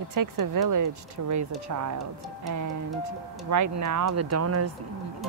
It takes a village to raise a child, and right now the donors,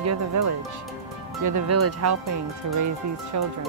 you're the village. You're the village helping to raise these children.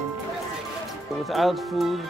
Without food,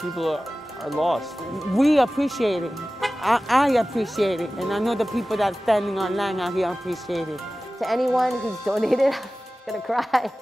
people are, are lost. We appreciate it. I, I appreciate it, and I know the people that are standing online out here appreciate it. To anyone who's donated, I'm gonna cry.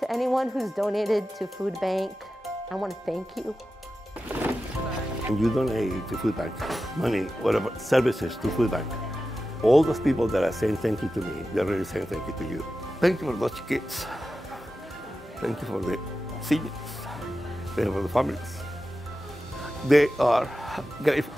To anyone who's donated to Food Bank, I want to thank you. When you donate to food bank money, whatever services to food bank, all those people that are saying thank you to me, they're really saying thank you to you. Thank you for those kids. Thank you for the seniors. Thank you for the families. They are grateful.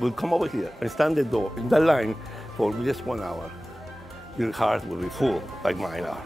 Will come over here and stand the door in that line for just one hour. Your heart will be full like mine are.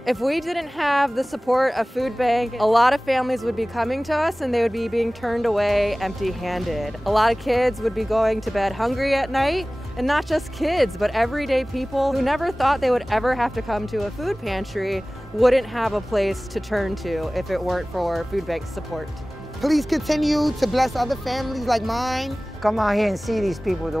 If we didn't have the support of Food Bank, a lot of families would be coming to us and they would be being turned away empty handed. A lot of kids would be going to bed hungry at night, and not just kids, but everyday people who never thought they would ever have to come to a food pantry wouldn't have a place to turn to if it weren't for Food Bank support. Please continue to bless other families like mine. Come out here and see these people the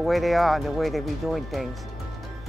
way they are and the way they be doing things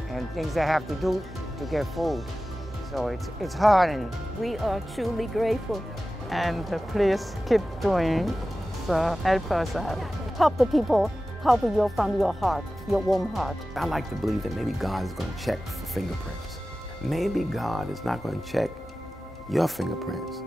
and things they have to do to get food. So it's, it's hard and We are truly grateful. And please keep doing, so help us out. Help the people, help you from your heart, your warm heart. I like to believe that maybe God is going to check for fingerprints. Maybe God is not going to check your fingerprints.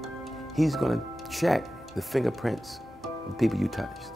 He's going to check the fingerprints of the people you touched,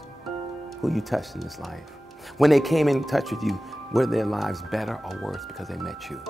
who you touched in this life. When they came in touch with you, were their lives better or worse because they met you?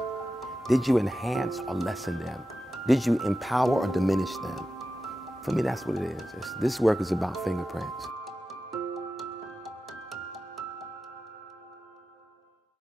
Did you enhance or lessen them? Did you empower or diminish them? For me, that's what it is. It's, this work is about fingerprints.